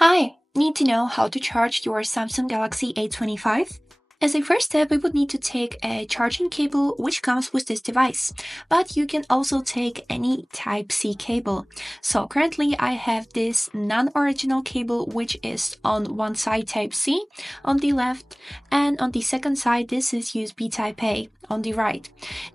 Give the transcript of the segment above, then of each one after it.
Hi, need to know how to charge your Samsung Galaxy A25? As a first step, we would need to take a charging cable which comes with this device, but you can also take any Type-C cable. So currently I have this non-original cable which is on one side Type-C on the left and on the second side this is USB Type-A on the right.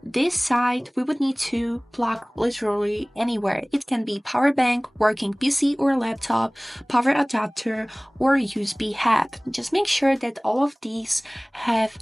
This side we would need to plug literally anywhere. It can be power bank, working PC or laptop, power adapter or USB hub. Just make sure that all of these have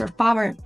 of power.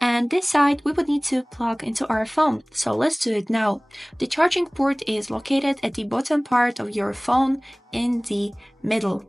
And this side we would need to plug into our phone. So let's do it now. The charging port is located at the bottom part of your phone in the middle.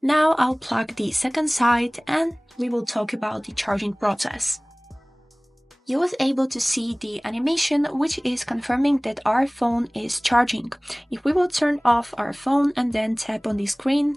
Now I'll plug the second side and we will talk about the charging process you was able to see the animation which is confirming that our phone is charging. If we will turn off our phone and then tap on the screen,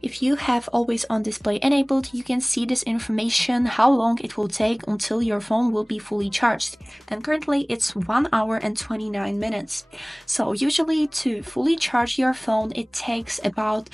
if you have always on display enabled, you can see this information how long it will take until your phone will be fully charged. And currently it's 1 hour and 29 minutes. So usually to fully charge your phone it takes about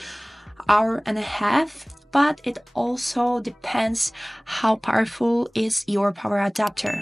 hour and a half but it also depends how powerful is your power adapter.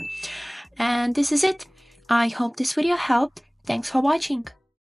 And this is it. I hope this video helped. Thanks for watching.